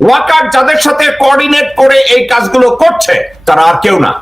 ওয়াকার যাদের সাথে কোঅর্ডিনেট করে এই কাজগুলো করছে, তারা আর কেউ না।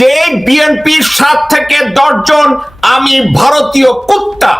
যে বিএনপির সাত থেকে দশজন আমি ভারতীয় কুত্তা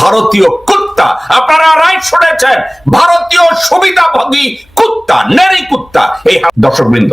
ভারতীয় কুত্তা, আপনারা রাইট শুনেছেন, ভারতীয় সুবিধাভোগী কুত্তা নেরি কুত্তা, এই দর্শকবৃন্দ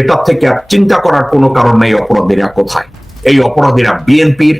এটা থেকে আর চিন্তা করার কোনো কারণ নেই অপরাধীরা কোথায়? এই অপরাধীরা বিএনপির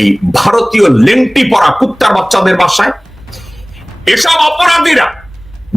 এই ভারতীয় লেংটি পরা কুত্তার বাচ্চাদের বাসায়। এসব অপরাধীরা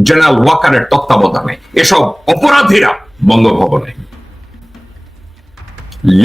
জেনারেল ওয়াকারের তত্ত্বাবধানে এসব অপরাধীরা বঙ্গভবনে।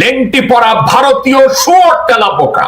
লেংটি পরা ভারতীয় শুয়োর তেলা পোকা।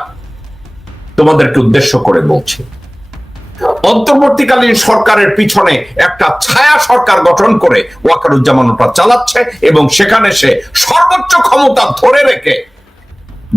তোমাদেরকে উদ্দেশ্য করে বলছি, অন্তর্বর্তীকালীন সরকারের পিছনে একটা ছায়া সরকার গঠন করে ওয়াকারুজ্জামান ওটা চালাচ্ছে এবং সেখানে সে সর্বোচ্চ ক্ষমতা ধরে রেখে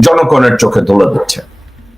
জনগণের চোখে তুলে দিচ্ছে।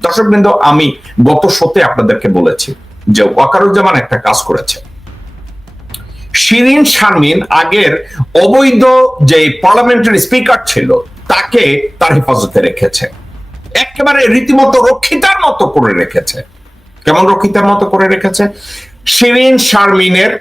দর্শকবৃন্দ, আমি গত সতে আপনাদেরকে বলেছি যে ওয়াকারুজ্জামান একটা কাজ করেছে। শিরিন শারমিন আগের অবৈধ যে পার্লামেন্টারি স্পিকার ছিল, তাকে তার হেফাজতে রেখেছে। একেবারে রীতিমতো রক্ষিতার মতো করে রেখেছে। কেমন রক্ষিতার মতো করে রেখেছে? শিরিন শারমিনের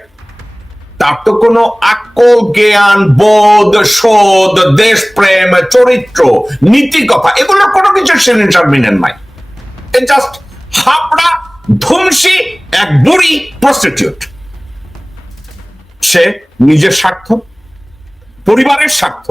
তার তো কোনো আকল জ্ঞান, বোধ, শোধ, দেশপ্রেম, চরিত্র, নীতি কথা এগুলোর কোনো কিছু শিরিন শারমিনের নাই। জাস্ট হাপড়া ধুমসি, এক বুড়ি প্রস্টিটিউট সে নিজের স্বার্থ, পরিবারের স্বার্থ,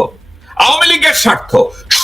আওয়ামী লীগের স্বার্থ,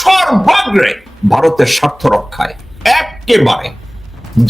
সর্বাগ্রে ভারতের স্বার্থ রক্ষায় একেবারে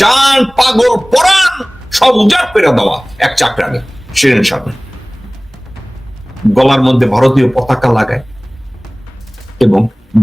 জান, পাগল, পরাণ সব উজাড় করে দেওয়া এক চাকরানি, শিরিন শারমিন গলার মধ্যে ভারতীয় পতাকা লাগায় এবং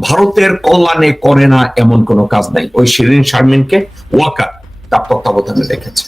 ভারতের কল্যাণে করে না এমন কোনো কাজ নাই। ওই শিরিন শারমিনকে ওয়াকার তার তত্ত্বাবধানে রেখেছে।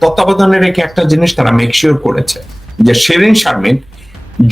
তত্ত্বাবধানে রেখে একটা জিনিস তারা মেকশিওর করেছে। যে শিরিন শারমিন,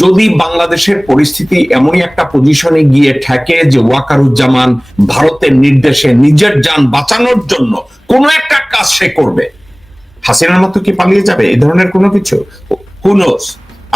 যদি বাংলাদেশের পরিস্থিতি এমনই একটা পজিশনে গিয়ে ঠেকে যে ওয়াকারুজ্জামান ভারতের নির্দেশে নিজের যান বাঁচানোর জন্য কোনো একটা কাজ সে করবে, হাসিনার মতো কি পালিয়ে যাবে? এই ধরনের কোনো কিছু? হুনোস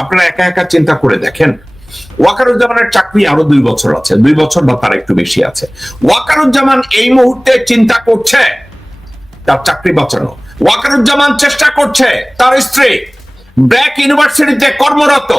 আপনারা একা একা চিন্তা করে দেখেন। ওয়াকারুজ্জামানের চাকরি আরও দুই বছর আছে, দুই বছর বা তার একটু বেশি আছে। ওয়াকারুজ্জামান এই মুহূর্তে চিন্তা করছে, তার চাকরি বাঁচানো। ওয়াকারুজ্জামান চেষ্টা করছে, তার স্ত্রী ব্র্যাক ইউনিভার্সিটিতে কর্মরত,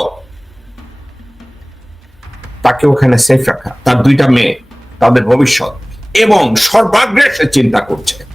তাকে ওখানে সেফ রাখা। তার দুইটা মেয়ে, তাদের ভবিষ্যৎ। এবং সর্বাগ্রে সে চিন্তা করছে,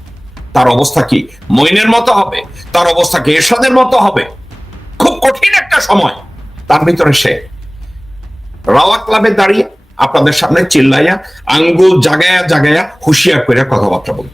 তার অবস্থা কি মইনের মতো হবে? তার অবস্থা কি এরশাদের মতো হবে? খুব কঠিন একটা সময়। তার ভিতরে সে রাওয়া ক্লাবে দাঁড়িয়ে আপনাদের সামনে চিল্লাইয়া, আঙ্গুল জাগায়া জাগায়া হুঁশিয়ার করে কথাবার্তা বলে।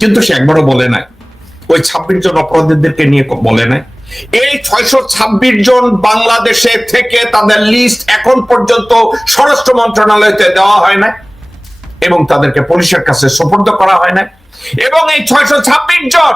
কিন্তু সে একবারও বলে নাই। ওই ছাব্বিশ জন অপরাধীদেরকে নিয়ে বলে নাই। এই ছয়শো ছাব্বিশ জন বাংলাদেশে থেকে তাদের লিস্ট এখন পর্যন্ত স্বরাষ্ট্র মন্ত্রণালয়তে দেওয়া হয় না এবং তাদেরকে পুলিশের কাছে সুপর্দ করা হয় না এবং এই ছয়শো ছাব্বিশ জন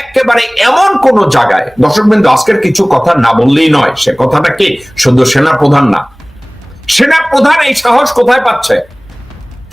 একেবারে এমন কোন জায়গায় দর্শক বিন্দু আজকের কিছু কথা না বললেই নয়, সে কথাটা কি? শুধু সেনা প্রধান না। সেনা প্রধান এই সাহস কোথায় পাচ্ছে?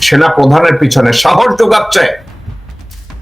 সেনা প্রধানের পিছনে সাহস যোগাচ্ছে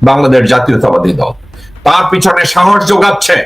বাংলাদেশ জাতীয়তাবাদী দল। তার পিছনে সাহস যোগাচ্ছে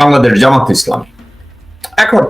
বাংলাদেশ জামাত ইসলাম। এখন,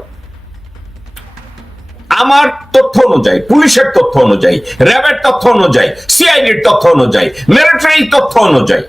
আমার তথ্য অনুযায়ী, পুলিশের তথ্য অনুযায়ী, র্যাবের তথ্য অনুযায়ী, সিআইডির তথ্য অনুযায়ী মিলিটারি তথ্য অনুযায়ী,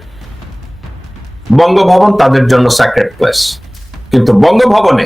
বঙ্গভবন তাদের জন্য স্যাক্রেট প্লেস কিন্তু বঙ্গভবনে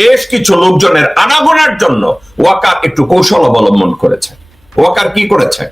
বেশ কিছু লোকজনের আনাগোনার জন্য ওয়াকার একটু কৌশল অবলম্বন করেছে। ওয়াকার কি করেছে?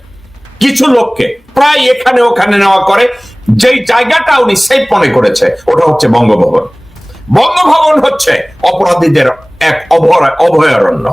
কিছু লোককে প্রায় এখানে ওখানে নেওয়া করে যেই জায়গাটা উনি সেফ মনে করেছে, ওটা হচ্ছে বঙ্গভবন। বঙ্গভবন হচ্ছে অপরাধীদের এক অভয়ারণ্য।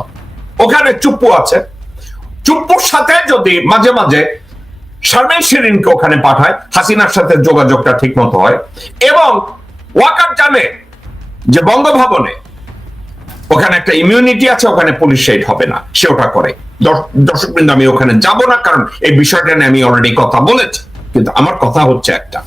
ওখানে চুপ্পু আছে। চুপ্পুর সাথে যদি মাঝে মাঝে শারমিন শিরিনকে ওখানে পাঠায়, হাসিনার সাথে যোগাযোগটা ঠিক মতো হয়। এবং ওয়াকার জানে যে বঙ্গভবনে ওখানে একটা ইমিউনিটি আছে, ওখানে পুলিশ শেড হবে না। সে ওটা করে। দর্শক বৃন্দ আমি ওখানে যাব না, কারণ এই বিষয়টা নিয়ে আমি অলরেডি কথা বলেছি। কিন্তু আমার কথা হচ্ছে একটা।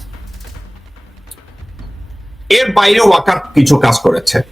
এর বাইরে ওয়াকার কিছু কাজ করেছে।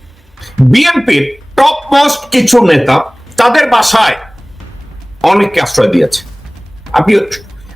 বিএনপির টপ মোস্ট কিছু নেতা তাদের বাসায় অনেককে আশ্রয় দিয়েছে। আপনি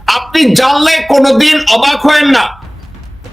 আপনি জানলে কোনোদিন অবাক হয়েন না।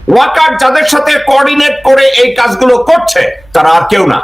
ওয়াকার যাদের সাথে কোঅর্ডিনেট করে এই কাজগুলো করছে, তারা আর কেউ না।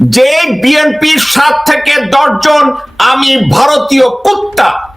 যে বিএনপির সাত থেকে দশজন আমি ভারতীয় কুত্তা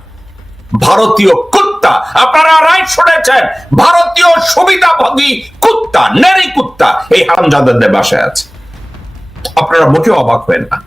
ভারতীয় কুত্তা। আপনারা রাইট শুনেছেন, ভারতীয় সুবিধাভোগী কুত্তা নেরি কুত্তা, এই হারামজাদাদের বাসায় আছে। আপনারা মোটেও অবাক হবেন না।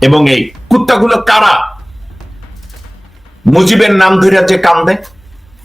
এবং এই কুত্তাগুলো কারা? মুজিবের নাম ধরে যে কান্দে,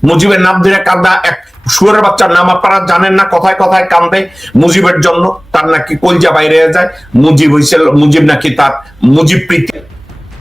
মুজিবের নাম ধরে কান্দা, এক শুয়ারের বাচ্চার নাম আপনারা জানেন না, কথায় কথায় কান্দে। মুজিবের জন্য তার নাকি কলজা বাইরে যায়। মুজিব হয়েছিল মুজিব নাকি তার মুজিব প্রীতি।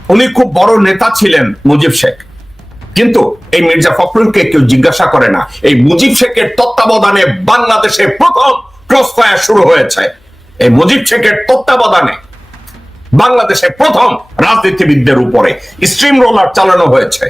উনি খুব বড় নেতা ছিলেন মুজিব শেখ। কিন্তু এই মির্জা ফখরুলকে কেউ জিজ্ঞাসা করে না। এই মুজিব শেখের তত্ত্বাবধানে বাংলাদেশে প্রথম ক্রস ফায়ার শুরু হয়েছে। এই মুজিব শেখের তত্ত্বাবধানে বাংলাদেশে প্রথম রাজনীতিবিদদের উপরে স্ট্রিম রোলার চালানো হয়েছে।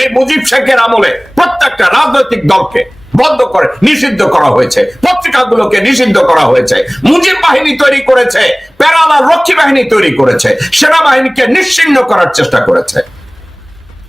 এই মুজিব শেখের আমলে প্রত্যেকটা রাজনৈতিক দলকে বন্ধ করে নিষিদ্ধ করা হয়েছে। পত্রিকাগুলোকে নিষিদ্ধ করা হয়েছে। মুজিব বাহিনী তৈরি করেছে। প্যারালা রক্ষী বাহিনী তৈরি করেছে। সেনাবাহিনীকে নিশ্চিন্ন করার চেষ্টা করেছে।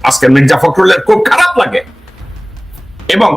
আজকে মির্জা ফখরুলের খুব খারাপ লাগে। এবং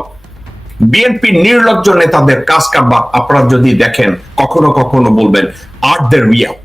বিএনপি নির্লজ্জ নেতাদের কাজ কারবার আপনারা যদি দেখেন, কখনো কখনো বলবেন আর দ্য রিয়াল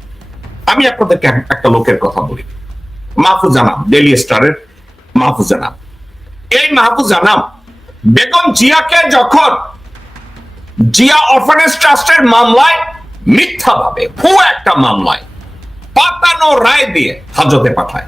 আমি আপনাদেরকে একটা লোকের কথা বলি। মাহফুজ জানাম ডেলি স্টারের মাহফুজ জানাম এই মাহফুজ জানাম বেগম জিয়াকে যখন জিয়া অরফানেজ ট্রাস্টের মামলায় মিথ্যাভাবে ভু একটা মামলায় পাতানো রায় দিয়ে হাজতে পাঠায়।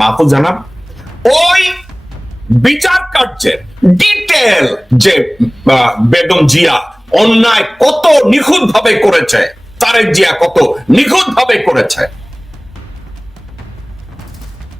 মাহফুজ জানাম ওই বিচার কার্যের ডিটেল যে বেগম জিয়া অন্যায় কত নিখুঁত ভাবে করেছে, তারেক জিয়া কত নিখুঁত ভাবে করেছে।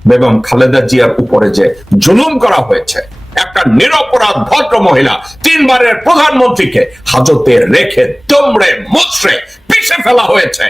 বেগম খালেদা জিয়ার উপরে যে জুলুম করা হয়েছে, একটা নিরপরাধ ভদ্র মহিলা তিনবারের প্রধানমন্ত্রীকে হাজতে রেখে দমড়ে মুচড়ে পিষে ফেলা হয়েছে।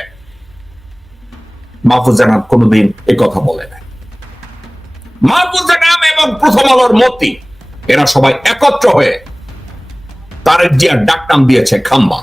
মাহফুজ জানান কোনোদিন এ কথা বলে না মাহফুজের নাম এবং প্রথম আলোর মতি। এরা সবাই একত্র হয়ে জিয়ার ডাক নাম দিয়েছে খাম্বা।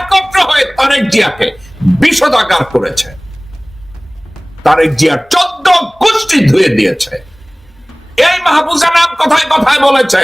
একত্র হয়ে জিয়াকে করেছে। তারেক চোদ্দ গোষ্ঠী ধুয়ে দিয়েছে। এই মাহফুজা নাম কথায় কথায় বলেছে,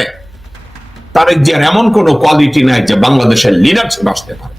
তারেক জিয়ার এমন কোন কোয়ালিটি নাই যে বাংলাদেশের লিডারশিপ আসতে পারে।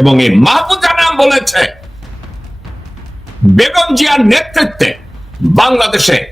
এবং এই মাহফুজা নাম বলেছে, বেগম জিয়ার নেতৃত্বে বাংলাদেশে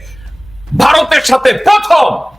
ভারতের সাথে প্রথম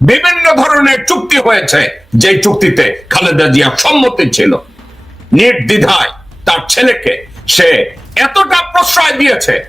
বিভিন্ন ধরনের চুক্তি হয়েছে যে চুক্তিতে খালেদা জিয়া সম্মতি ছিল। নির্দ্বিধায় তার ছেলেকে সে এতটা প্রশ্রয় দিয়েছে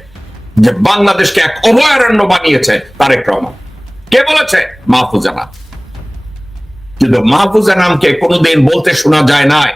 যে বাংলাদেশকে এক অভয়ারণ্য বানিয়েছে তারেক রহমান। কে বলেছে? মাহফুজা নাম। কিন্তু মাহফুজা নামকে কোনোদিন বলতে শোনা যায় নাই।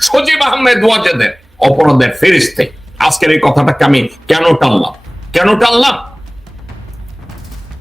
সজীব আহমেদ ওয়াজেদের, অপরাধের ফেরিস্তে আজকের এই কথাটাকে আমি কেন টানলাম? কেন টানলাম?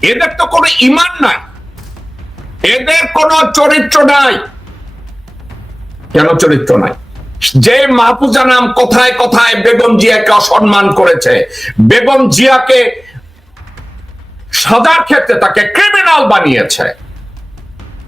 এদের তো কোনো ইমান নাই। এদের কোনো চরিত্র নাই। কেন চরিত্র নাই? যে মাহফুজা নাম কথায় কথায় বেগম জিয়াকে অসম্মান করেছে, বেগম জিয়াকে সাদার ক্ষেত্রে তাকে ক্রিমিনাল বানিয়েছে,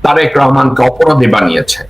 তারেক রহমানকে অপরাধী বানিয়েছে,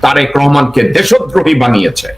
তারেক রহমানকে দেশদ্রোহী বানিয়েছে।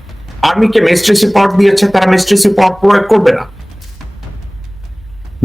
আর্মিকে মেস্ট্রেসি পাওয়ার দিয়েছে, তারা মেস্ট্রেসি পাওয়ার প্রয়োগ করবে না।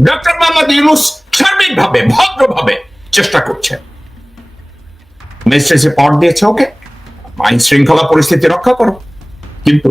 ডক্টর মোহাম্মদ ইউনুস সার্বিকভাবে, ভদ্রভাবে চেষ্টা করছে। মেস্ট্রেসি পাওয়ার দিয়েছে, ওকে। আইন শৃঙ্খলা পরিস্থিতি রক্ষা করো। কিন্তু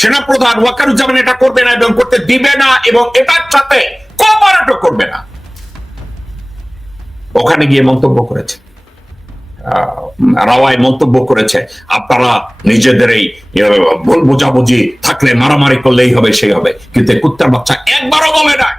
সেনাপ্রধান ওয়াকারুজ্জামান এটা করবে না এবং করতে দিবে না এবং এটার সাথে কোঅপারেটও করবে না। ওখানে গিয়ে মন্তব্য করেছে। রাওয়ায় মন্তব্য করেছে। আপনারা নিজেদের এই ভুল বোঝাবুঝি থাকলে, মারামারি করলেই হবে, সেই হবে। কিন্তু কুত্তার বাচ্চা একবারও বলে না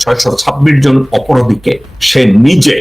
ছয়শো ছাব্বিশ জন অপরাধীকে সে নিজে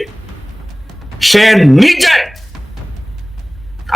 সে নিজে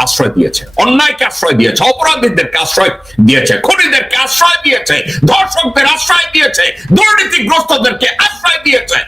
আশ্রয় দিয়েছে। অন্যায়কে আশ্রয় দিয়েছে, অপরাধীদেরকে আশ্রয় দিয়েছে, খুনিদেরকে আশ্রয় দিয়েছে, ধর্ষকদের আশ্রয় দিয়েছে, দুর্নীতিগ্রস্তদেরকে আশ্রয় দিয়েছে।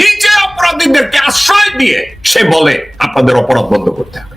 নিজে অপরাধীদেরকে আশ্রয় দিয়ে সে বলে, আপনাদের অপরাধ বন্ধ করতে হবে।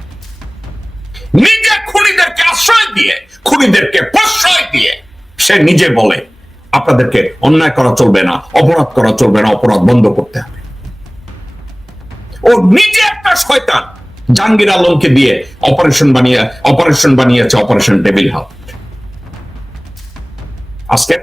নিজে খুনিদেরকে আশ্রয় দিয়ে, খুনিদেরকে প্রশ্রয় দিয়ে সে নিজে বলে, আপনাদেরকে অন্যায় করা চলবে না, অপরাধ করা চলবে না, অপরাধ বন্ধ করতে হবে। ও নিজে একটা শয়তান, জাহাঙ্গীর আলমকে দিয়ে অপারেশন বানিয়ে, অপারেশন বানিয়েছে অপারেশন টেবিল হাউস। আজকে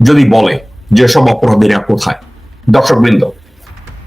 যদি বলে যেসব অপরাধীরা কোথায় দর্শকবৃন্দ,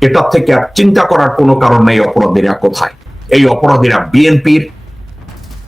এটার থেকে আর চিন্তা করার কোনো কারণ নেই অপরাধীরা কোথায়? এই অপরাধীরা বিএনপির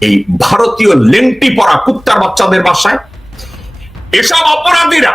এই ভারতীয় লেংটি পরা কুত্তার বাচ্চাদের বাসায়। এসব অপরাধীরা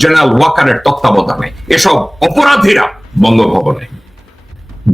জেনারেল ওয়াকারের তত্ত্বাবধানে, এসব অপরাধীরা বঙ্গভবনে।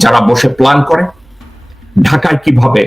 যারা বসে প্ল্যান করে, ঢাকায় কীভাবে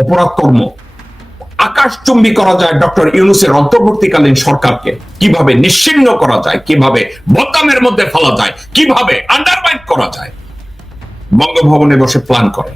অপরাধ কর্ম আকাশচুম্বী করা যায় ডক্টর ইউনুসের অন্তর্বর্তীকালীন সরকারকে। কীভাবে নিশ্চিন্ন করা যায়, কীভাবে বদনামের মধ্যে ফেলা যায়, কীভাবে আন্ডারমাইন করা যায়। বঙ্গভবনে বসে প্ল্যান করে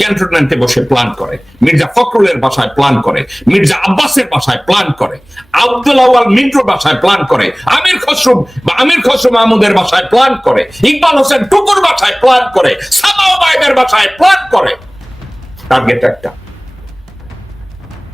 ক্যান্টনমেন্টে বসে প্ল্যান করে, মির্জা ফখরুলের বাসায় প্ল্যান করে, মির্জা আব্বাসের বাসায় প্ল্যান করে, আব্দুল আওয়াল মিন্টুর বাসায় প্ল্যান করে, আমির খসরু বা আমির খসরু মাহমুদের বাসায় প্ল্যান করে, ইকবাল হোসেন টুকুর বাসায় প্ল্যান করে সামাও বাসায় প্ল্যান করে। টার্গেট একটা।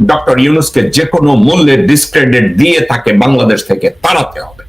ডক্টর ইউনুসকে যে কোনো মূল্যে ডিসক্রেডিট দিয়ে তাকে বাংলাদেশ থেকে তাড়াতে হবে।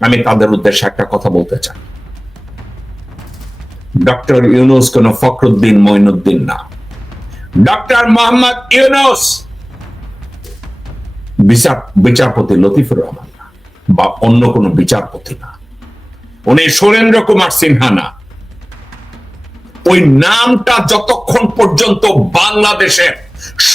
আমি তাদের উদ্দেশ্যে একটা কথা বলতে চাই। ডক্টর ইউনুস কোন ফখরুদ্দিন মঈনুদ্দিন না। ডক্টর মোহাম্মদ ইউনুস বিচার বিচারপতি লতিফুর রহমান না, বা অন্য কোন বিচারপতি না। উনি সুরেন্দ্র কুমার সিনহা না। ওই নামটা যতক্ষণ পর্যন্ত বাংলাদেশের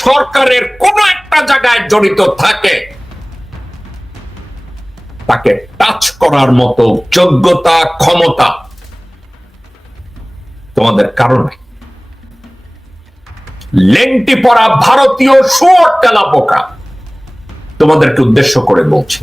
সরকারের কোন একটা জায়গায় জড়িত থাকে, তাকে টাচ করার মতো যোগ্যতা, ক্ষমতা তোমাদের কারণে লেংটি পড়া ভারতীয় শুয়োর তেলা পোকা তোমাদেরকে উদ্দেশ্য করে বলছি।